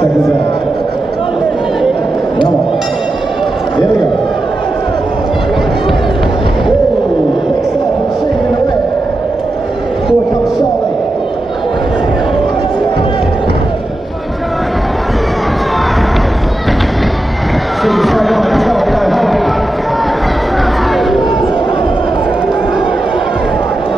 Segue,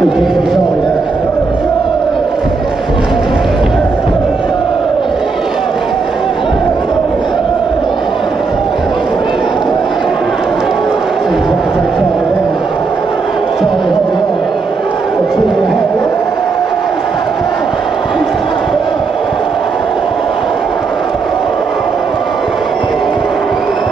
Sorry,